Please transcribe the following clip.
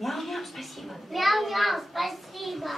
Мяу-мяу, спасибо. Мяу-мяу, спасибо.